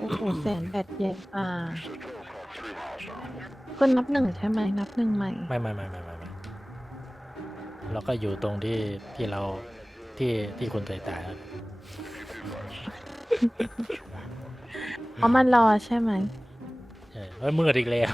โอ้โหแสนแปดเย็นอ่าคุณนับหนึ่งใช่ไหมนับหนึ่งใหม่ ไม่ไม่ไม่ไม่ไม่ไม่เราก็อยู่ตรงที่ที่เราที่ที่คุณตายตายครับเพราะมันรอใช่ไหมใช่เฮ้ยมืดอีกแล้ว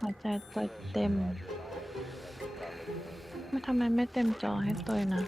หัวใจตัวเต็มไม่ทำไมไม่เต็มจอให้ตัวนะ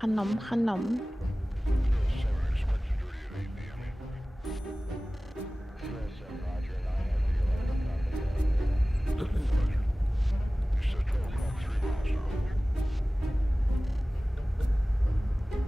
ขนมขนม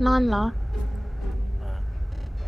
นอนเหรอ อ่า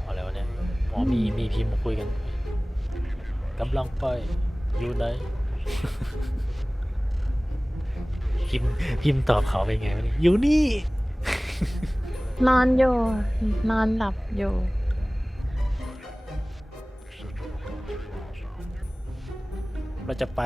เอาแล้วะเนี่ยอ๋อมีมีพิมพ์มาคุยกันกำลังไปอยู่ไหน พิมพ์พิมพ์ตอบเขาเป็นไงวะเนี่ยอยู่นี่ นอนอยู่ นอนหลับอยู่ เราจะไป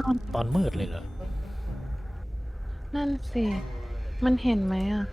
นอน ตอนมืดเลยเหรอ นั่นสิ มันเห็นไหมอะ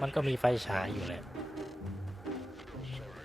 มันก็มีไฟฉายอยู่แหละ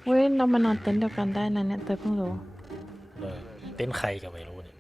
เว้ย เรามานอนเต็นท์เดียวกันได้นะเนี่ยเตยเพิ่งรู้ เออเต้นท์ใครก็ไม่รู้เนี่ย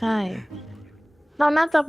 ใช่ เราน่าจะ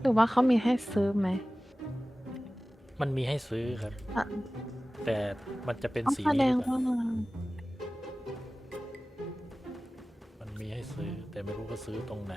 หรือว่าเขามีให้ซื้อไหม มันมีให้ซื้อครับ อะ แต่มันจะเป็นเอาสีแสดงนี้หรือเปล่าว่ามันมีให้ซื้อ แต่ไม่รู้ว่าซื้อตรงไหน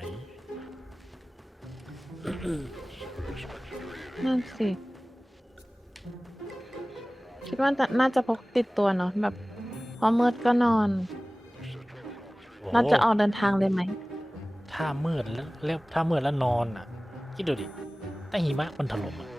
นั่นสิคิดว่าจะน่าจะพกติดตัวเนาะแบบ พอมืดก็นอนโอ้โหเราจะออกเดินทางเลยไหมถ้ามืดแล้วแล้วถ้ามืดแล้วนอนอะ คิดดูดิถ้าหิมะมันถล่มอะ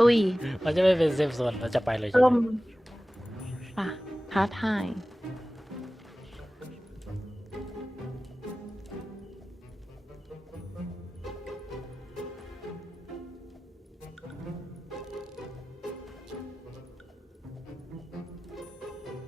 ตุยมันจะไม่เป็นเซฟโซนเราจะไปเลยใช่ลไหมมป่ะท้าทาย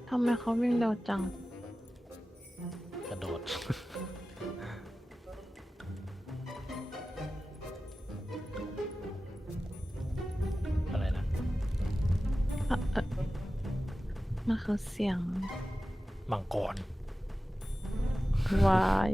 ทำไมเขาวิ่งเร็วจัง คือเสียงมังกรวาย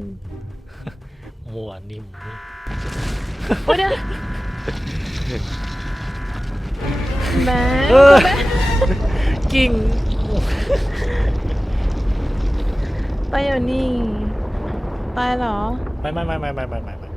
มัวนิ่มโอ้ยเดี๋ยวแม่เออกิ่งตายอยู่นี่ตายเหรอ ไม่ไม่ไม่ไม่ไม่ไม่ไม่ไม่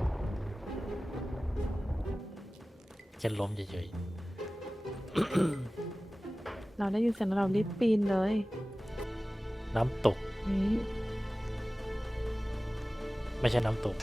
แค่ล้มเฉย เราได้ยินเสียงแล้วเรารีบปีนเลยๆน้ำตกนี่ไม่ใช่น้ำตก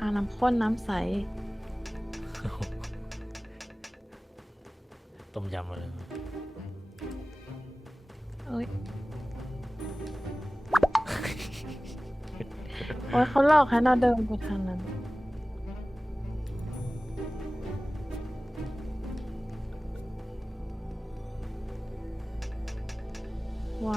อ่าน้ำข้นน้ำใส ต้มยำอะไรเอ้ย โอ้ยเขาหลอกให้เราเดินไปทางนั้น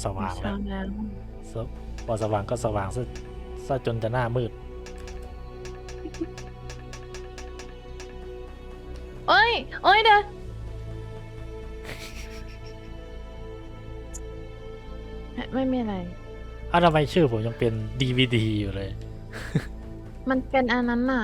เอาเอาสว่างเช้าแล้วแล้วสวพอสว่างก็สว่างซะซะจนจะหน้ามืด เอ้ยเอ้ยเดี๋ยวไม่ไม่มีอะไร อ้าวทำไมชื่อผมยังเป็น DVD อยู่เลย มันเป็นอันนั้นน่ะ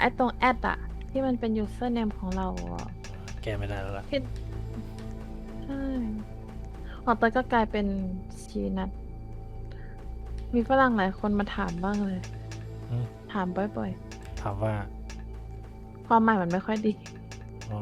ไอตรงแอดอะที่มันเป็น username ของเราอะแก้ไม่ได้แล้วล่ะที่ใช่ ของเตยก็กลายเป็นชีนัทมีฝรั่งหลายคนมาถามบ้างเลย อืม ถามบ่อยถามว่าๆ ความหมายมันไม่ค่อยดี อ๋อ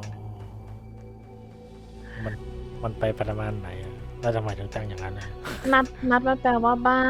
มัน มันไปประมาณไหนอะแล้วทำไมถึงตั้งอย่างนั้นนะนัดนัดมันแปลว่าบ้า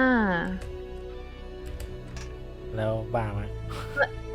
แล้วบ้าไหม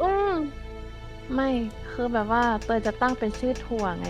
อืมไม่คือแบบว่าเตยจะตั้งเป็นชื่อถั่วไง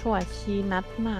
ถั่วชีนัทน่ะ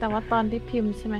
แต่ว่าตอนที่พิมพ์ใช่ไหม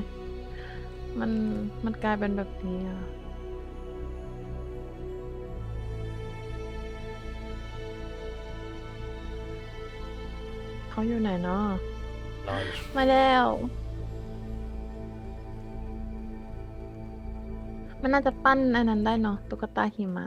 มันมันกลายเป็นแบบนี้อะ เขาอยู่ไหนเนาะมาแล้ว มันน่าจะปั้นอันนั้นได้เนาะตุ๊กตาหิมะ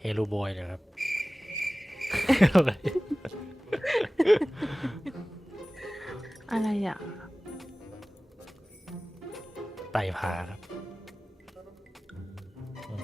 เฮลูบอยนะครับ อะไรอะ ไต่ผาครับ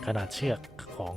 ขนาดเชือกของ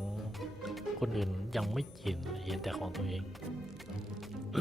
คนอื่นยังไม่เห็นเลยเห็นแต่ของตัวเอง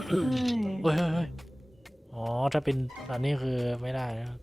ใช่เฮ้ยเฮ้ยเฮ้ยอ๋อ ถ้าเป็นอันนี้คือไม่ได้นะ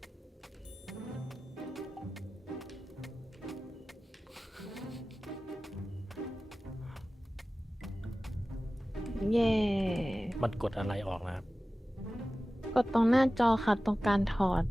เย่มันกดอะไรออกนะครับ กดตรงหน้าจอค่ะ ตรงการถอด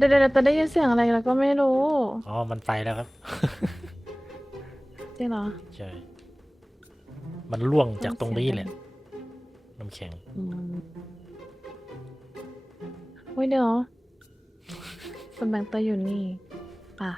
เดี๋ยวเดี๋ยวจะได้ยินเสียงอะไรแล้วก็ไม่รู้ อ๋อ มันไปแล้วครับ จริงเหรอใช่ มันล่วงจากตรงนี้แหละ น้ำแข็ง อืมเฮ้ยเดี๋ยวคุณแบงค์เตอร์อยู่นี่ป่ะ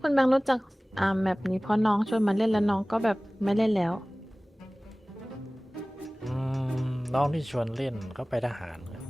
คุณแบงค์รู้จักอ่าแมปนี้เพราะน้องชวนมาเล่นแล้วน้องก็แบบไม่เล่นแล้ว น้องที่ชวนเล่นเขาไปทหารครับ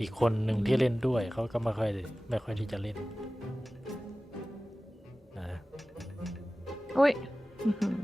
อีกคนหนึ่งที่เล่นด้วยเขาก็ไม่ค่อยไม่ค่อยที่จะเล่นนะอุ้ยอื้อหือ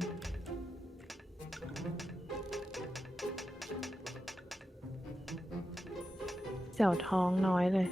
เสี่ยวท้องน้อยเลย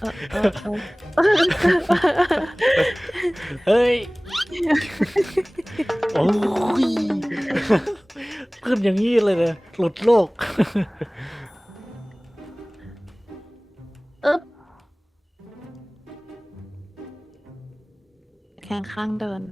เออเออเออเออเฮ้ย โอ้ยขึ้นอย่างนี้เลยเลยหลุดโลก อึ๊บแข่งข้างเดิน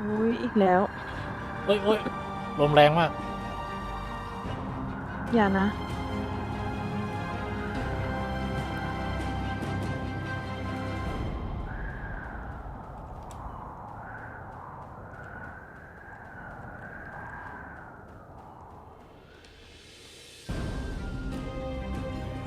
อุ้ยอีกแล้ว เฮ้ยเฮ้ยลมแรงมาก อย่านะ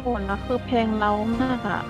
โหแล้วคือเพลงเรามากอะ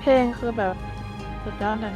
เพลงคือแบบสุดยอดเลย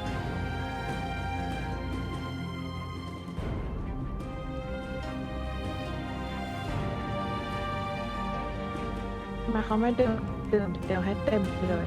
ทำไมเขาไม่ดื่มดื่มเดี๋ยวให้เต็มไปเลย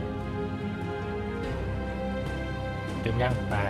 ดื่มยังตา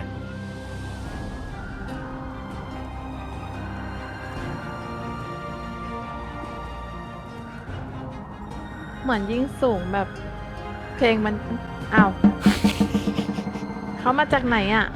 เหมือนยิ่งสูงแบบ เพลงมันอ้าวเขามาจากไหนอะ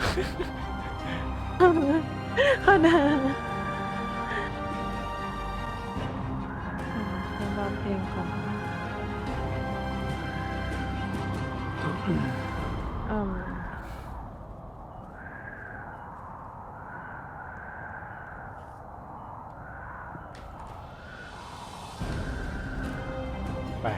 เขาเดินเป็น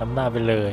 น้ำหน้าไปเลย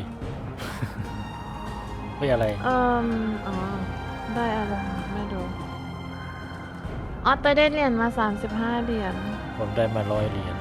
ไม่อะไร เอ่มอ๋อ ได้อะไรไม่ดูอ๋อเตยได้เหรียญมาสามสิบห้าเหรียญผมได้มาร้อยเหรียญ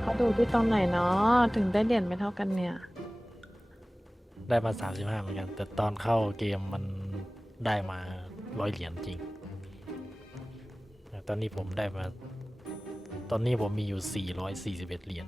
เขาดูที่ตรงไหนเนาะถึงได้เหรียญไม่เท่ากันเนี่ย ได้มาสามสิบห้าเหมือนกัน แต่ตอนเข้าเกมมันได้มาร้อยเหรียญจริงแตอนนี้ผมได้มา ตอนนี้ผมมีอยู่สี่ร้อยสี่สิบเอ็ดเหรียญ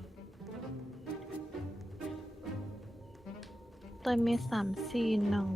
เตยมีสามสี่หนึ่ง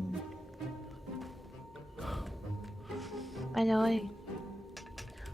ไปเลย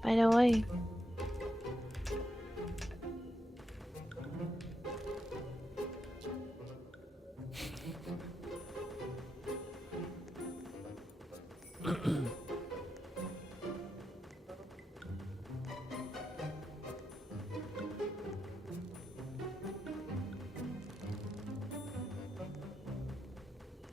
ไปเลย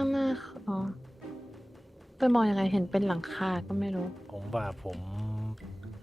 างหน้าอ๋อไปมองยังไงเห็นเป็นหลังคาก็ไม่รู้ ผมว่าผม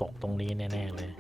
ตกตรงนี้แน่ ๆ เลย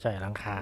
ใช่หลังคา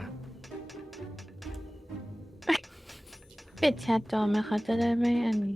ปิดแชทจอไหมคะ จะได้ไม่อันนี้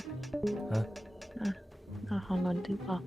ฮะ อะเอาของนนทึกออก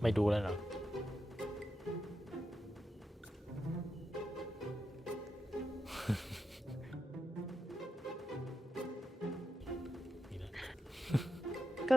ไม่ดูแล้วเหรอ ก็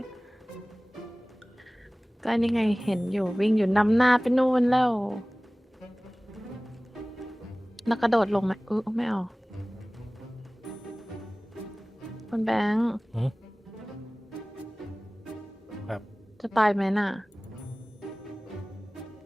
ก็นี่ไงเห็นอยู่วิ่งอยู่นำหน้าไปนู่นแล้วแล้วกระโดดลงไหมเออไม่เอาคุณแบงค์หืมครับ จะตายไหมน่ะ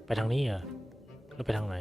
ไปทางนี้เหรอหรือไปทางไหน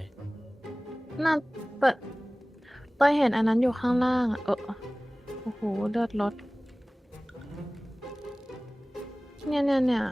น่าเปิดต้อยเห็นอันนั้นอยู่ข้างล่างอะเออโอ้โหเลือดรถ เนี่ยเนี่ยเนี่ย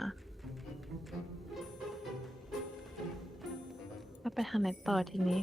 แล้วไปทางไหนต่อทีนี้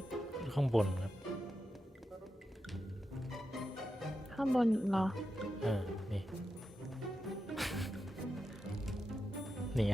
ข้างบนครับข้างบนเหรอเออนี่ นี่ไง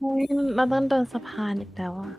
อุ้ยเราต้องเดินสะพานอีกแล้วอะ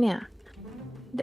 เนี่ยเด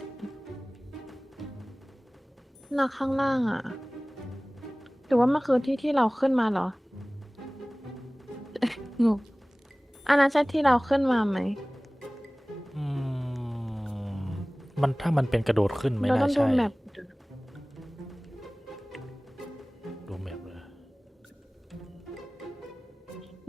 น่าข้างล่างอะหรือว่ามันคือที่ที่เราขึ้นมาเหรองงอันนั้นใช่ที่เราขึ้นมาไหมอืมมันถ้ามันเป็นกระโดดขึ้นไม่เราน่าต้องดูใช่ แมปดูแมปเลย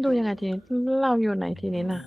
ดูยังไงทีนี้ เราอยู่ไหนทีนี้น่ะ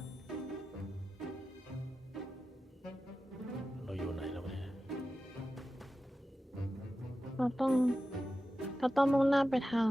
เราต้องมุ่งหน้าไปทาง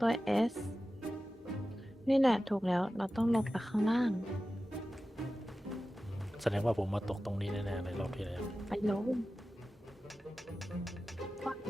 ตัว S นี่แหละถูกแล้ว เราต้องลงไปข้างล่าง แสดงว่าผมมาตกตรงนี้แน่ๆเลยรอบที่แล้ว ไปลง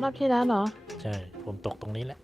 รอบที่แล้วเหรอ ใช่ ผมตกตรงนี้แหละ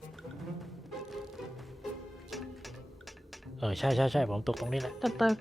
เออ ใช่ใช่ใช่ผมตกตรงนี้แหละ แต่เตย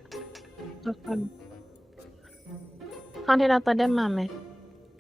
เตยคนครั้งที่แล้วเตยได้มาไหม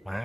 มา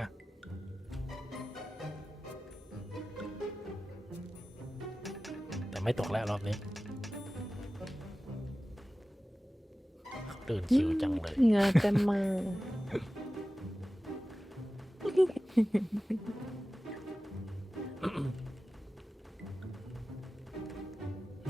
ไม่ตกแล้วรอบนี้เขาเดินคิวจังเลยเหงื่อเต็มมือ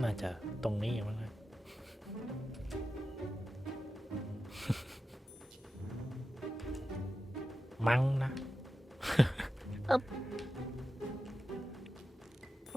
น่าจะตรงนี้มั้งนะมั้งนะ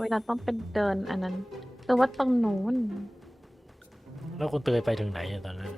เวลาต้องเป็นเดินอันนั้นหรือว่าตรงนู้นแล้วคุณเตยไปถึงไหนอะตอนนั้น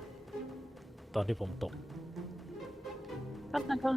ตอนที่ผมตก ก็แต่ก็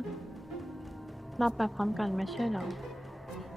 เราไปพร้อมกันไม่ใช่เหรอ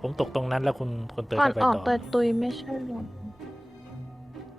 ผมตกตรงนั้นแล้วคุณคุณเตยก่อนก็ไปออกต่อเตยตุยไม่ใช่เหรอ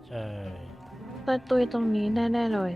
ใช่เตยตุยตรงนี้แน่ๆเลย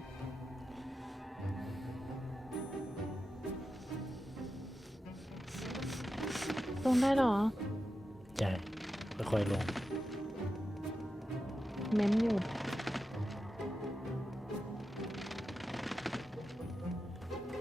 ตรงได้เหรอ ใช่ ค่อยๆลง เม้นอยู่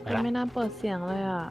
ไปแต่ละไม่น่าเปิดเสียงเลยอะ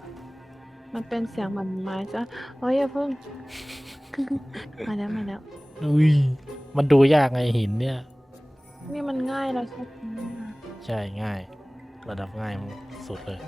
มันเป็นเสียงเหมือนไม้จ้ะเฮ้ยอย่าเพิ่ง มาแล้วมาแล้ว อุ้ยมันดูยากไงหินเนี่ย นี่มันง่ายแล้วใช่ไหมใช่ง่าย ระดับง่ายสุดเลย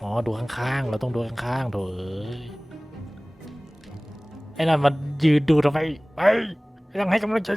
อ๋อ ดูข้างๆ เราต้องดูข้างๆโถเอ้ย ไอ้นั่นมันยืนดูทำไมไปยังให้กำลังใจ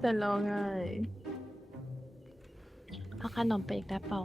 แต่เราง่ายเอาขนมไปอีกได้เปล่า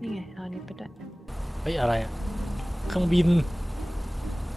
นี่ไง เอาอันนี้ไปด้วย เฮ้ยอะไรอะเครื่องบิน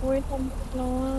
อุ้ยทำแล้วอะ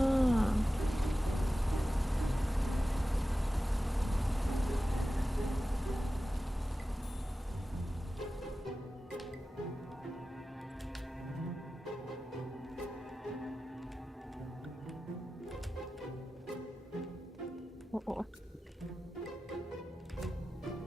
อ้โ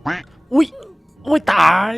หอุ้ยอุ้ยตาย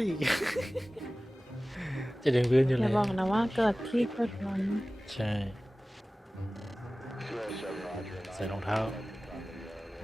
จะดึงพื้นอยู่อเลย่ายบอกนะว่าเกิดที่เกิดนั้นใช่ ใส่รองเท้า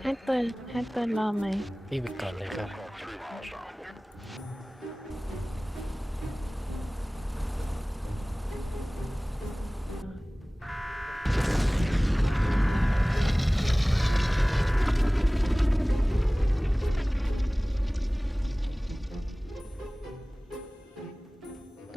ให้เตือนให้เตือนรอไหมวิ่งไปก่อนเลยครับ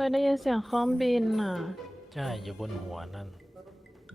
เตือนได้ยินเสียงเครื่องบินอะ ใช่อยู่บนหัวนั่น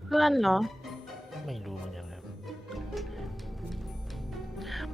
เพื่อนเหรอ ไม่รู้เหมือนกันครับ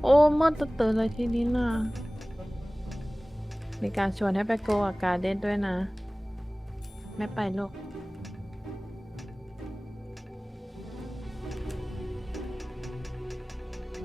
โอ้มืดตื่นๆเลยทีนี้น่ะ มีการชวนให้ไปโกอาการเด่นด้วยนะ ไม่ไปลูก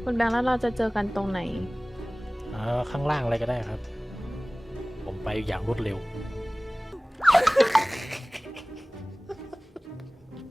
คุณแบงค์แล้วเราจะเจอกันตรงไหนอ่าข้างล่างอะไรก็ได้ครับ ผมไปอย่างรวดเร็ว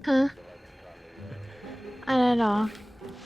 ฮะอะไรเหรอ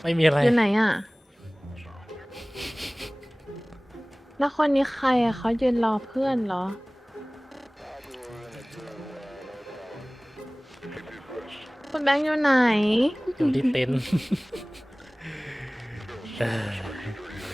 ไม่มีอะไร อยู่ไหนอะ แล้วคนนี้ใครอะเขายืนรอเพื่อนเหรอ คุณแบงค์อยู่ไหน อยู่ที่เต็นท์เออ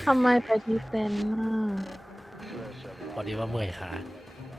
ทำไมไปที่เต็นท์อะพอดีว่าเมื่อยขา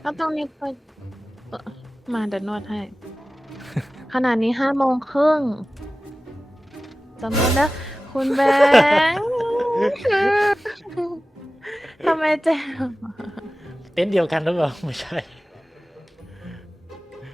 แล้วตรงนี้ก็เอ่อ มาเดี๋ยวนวดให้ ขนาดนี้ห้าโมงครึ่งจำได้แล้วคุณแบงค์ทำไมเจ๊บเต็นท์เดียวกันหรือเปล่าไม่ใช่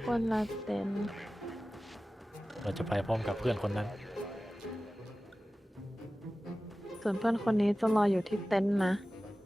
คนละเต็นท์เราจะไปพร้อมกับเพื่อนคนนั้น ส่วนเพื่อนคนนี้จะรออยู่ที่เต็นท์นะ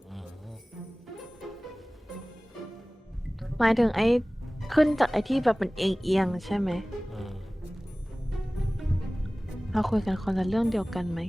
อืมหมายถึงไอ้ ขึ้นจากไอ้ที่แบบเป็นเอียงเอียงๆใช่ไหม อืมเราคุยกันคนละเรื่องเดียวกันไหม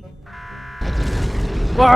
ว้า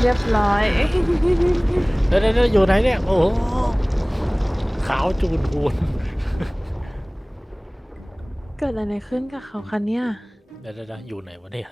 เรียบร้อย เดี๋ยวเดี๋ยวเดี๋ยวอยู่ไหนเนี่ย โอ้โหขาวจูนพูนเกิดอะไรขึ้นกับเขาคะเนี่ย เดี๋ยวเดี๋ยวเดี๋ยวอยู่ไหนวะเนี่ย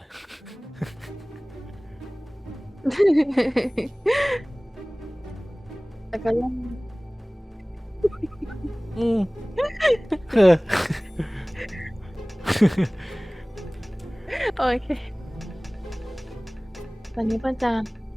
แต่ก็ยัง อืมเออโอเคตอนนี้เป็นจะ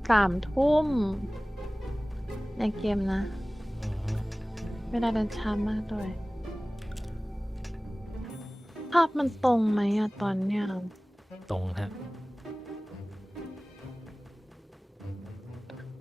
สามทุ่ม ในเกมนะอืมเวลาเดินช้ามากด้วย ภาพมันตรงไหมอะตอนเนี้ยตรงฮะ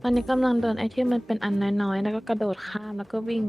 ตอนนี้กำลังเดินไอ้ที่มันเป็นอันน้อยๆ แล้วก็กระโดดข้ามแล้วก็วิ่ง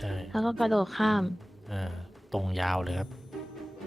ใช่แล้วก็กระโดดข้ามอ่าตรงยาวเลยครับ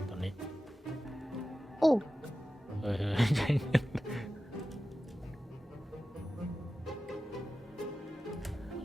ตอนนี้โอ้เออใจเย็น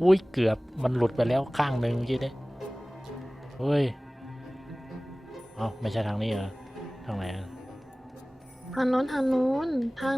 อุ้ยเกือบมันหลุดไปแล้วข้างหนึ่งเมื่อกี้เนี่ยเฮ้ยเอ้าไม่ใช่ทางนี้เหรอทางไหนอะทางนู้นทางนู้นทาง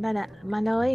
ได้แหละมาเลย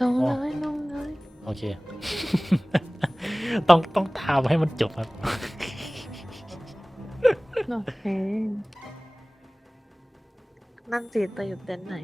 ลงเลยลงเลย โอเค ต้องต้องทำให้มันจบครับ โอเค นั่งจีตอยู่เต็นท์ไหน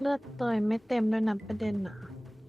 เลือดตัวไม่เต็มด้วยนะประเด็นอะ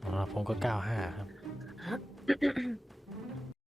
อ๋อผมก็ 95 ครับ